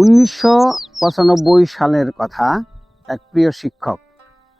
উনিশশো পঁচানব্বই সালের কথা এক প্রিয় শিক্ষক।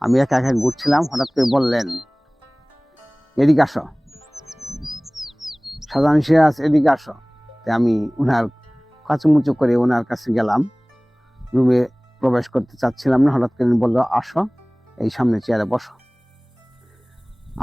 আমি একা একা ঘুরছিলাম, হঠাৎ করে বললেন, এদিকে আসো। সাধারণ সিরাজ, এদিকে আসো। আমি ওনার কাচুমুচু করে ওনার কাছে গেলাম। রুমে প্রবেশ করতে চাচ্ছিলাম না, হঠাৎ করে বলল, আসো, এই সামনে চেয়ারে বসো।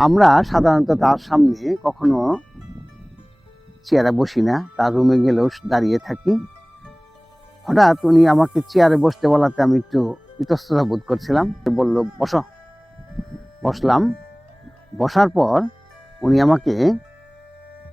আমরা সাধারণত তার সামনে কখনো চেয়ারে বসি না, তার রুমে গেলেও দাঁড়িয়ে থাকি। হঠাৎ উনি আমাকে চেয়ারে বসতে বলাতে আমি একটু ইতস্ততা বোধ করছিলাম। বলল, বস। বসলাম। বসার পর উনি আমাকে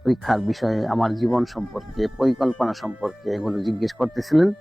পরীক্ষার বিষয়ে আমার জীবন সম্পর্কে, পরিকল্পনা সম্পর্কে এগুলো জিজ্ঞেস করতেছিলেন।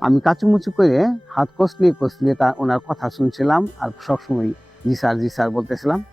আমি কাচুমুচু করে হাত কষলিয়ে কষলিয়ে তা ওনার কথা শুনছিলাম আর সবসময় জি স্যার জি স্যার বলতেছিলাম।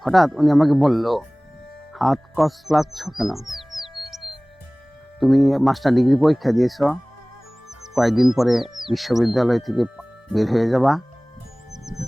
হঠাৎ উনি আমাকে বলল, হাত কষলাচ্ছ কেন? তুমি মাস্টার ডিগ্রি পরীক্ষা দিয়েছ। কয়েকদিন পরে বিশ্ববিদ্যালয় থেকে বের হয়ে যাবা।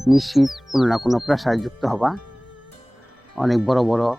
নিশ্চিত কোনো না কোনো পেশায় যুক্ত হবা। অনেক বড় বড়,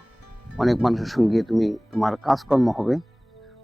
অনেক মানুষের সঙ্গে তুমি তোমার কাজকর্ম হবে।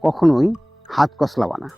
কখনোই হাত কসলাবা না।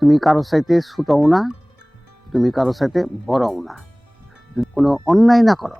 তুমি কারও সাইতে ছোটও না, তুমি কারও চাইতে বড়ও না। যদি কোনো অন্যায় না করো,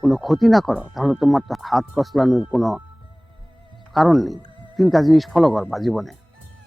কোনো ক্ষতি না করো, তাহলে তোমার তো হাত কসলানোর কোনো কারণ নেই। তিনটা জিনিস ফলো করবা জীবনে।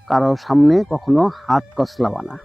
কারও সামনে কখনো হাত কসলাবা না।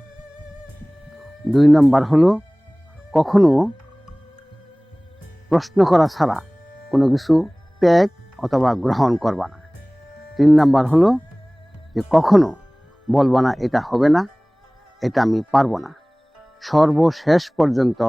দুই নাম্বার হলো, কখনো প্রশ্ন করা ছাড়া কোনো কিছু ত্যাগ অথবা গ্রহণ করবা না। তিন নাম্বার হলো যে কখনো বলবা না, এটা হবে না, এটা আমি পারব না। সর্বশেষ পর্যন্ত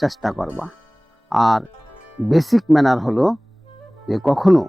চেষ্টা করবা। আর বেসিক ম্যানার হলো যে কখনো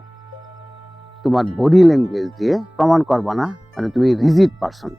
তোমার বডি ল্যাঙ্গুয়েজ দিয়ে প্রমাণ করবা না মানে তুমি রিজিড পারসন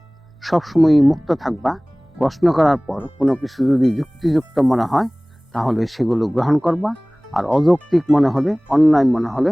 সবসময় মুক্ত থাকবা। প্রশ্ন করার পর কোনো কিছু যদি যুক্তিযুক্ত মনে হয়, তাহলে সেগুলো গ্রহণ করবা। আর অযৌক্তিক মনে হলে, অন্যায় মনে হলে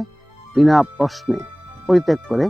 বিনা প্রশ্নে পরিত্যাগ করে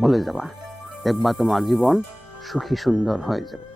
বলে যাবা। দেখবা তোমার জীবন সুখী সুন্দর হয়ে যাবে।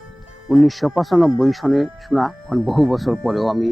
উনিশশো পঁচানব্বই সনে শোনা এখন বহু বছর পরেও আমি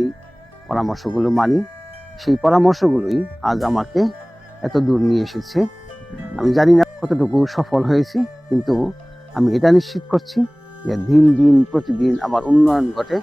পরামর্শগুলো মানি। সেই পরামর্শগুলোই আজ আমাকে এত দূর নিয়ে এসেছে। আমি জানি না কতটুকু সফল হয়েছি, কিন্তু আমি এটা নিশ্চিত করছি যে দিন দিন প্রতিদিন আমার উন্নয়ন ঘটে,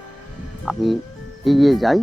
আমি এগিয়ে যাই।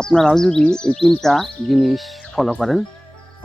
আপনারাও যদি এই তিনটা জিনিস ফলো করেন,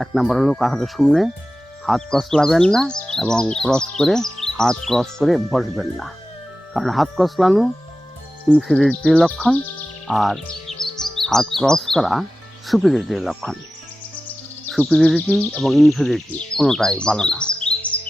এক নম্বর হলো কাহার সামনে হাত কসলাবেন না এবং ক্রস করে হাত ক্রস করে বসবেন না। কারণ হাত কসলানো ইনফিরিটির লক্ষণ আর হাত ক্রস করা সুপিরিয়রিটির লক্ষণ। সুপিরিয়রিটি এবং ইনফিরিয়রিটি কোনোটাই ভালো না।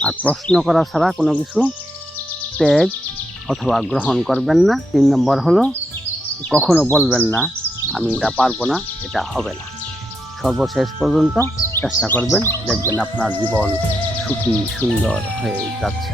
আর প্রশ্ন করা ছাড়া কোনো কিছু ত্যাগ অথবা গ্রহণ করবেন না। তিন নম্বর হলো, কখনো বলবেন না, আমি এটা পারব না, এটা হবে না। সর্বশেষ পর্যন্ত চেষ্টা করবেন, দেখবেন আপনার জীবন সুখী, সুন্দর হয়ে যাচ্ছে।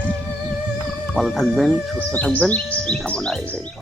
ভালো থাকবেন, সুস্থ থাকবেন, এই কামনায় রইল।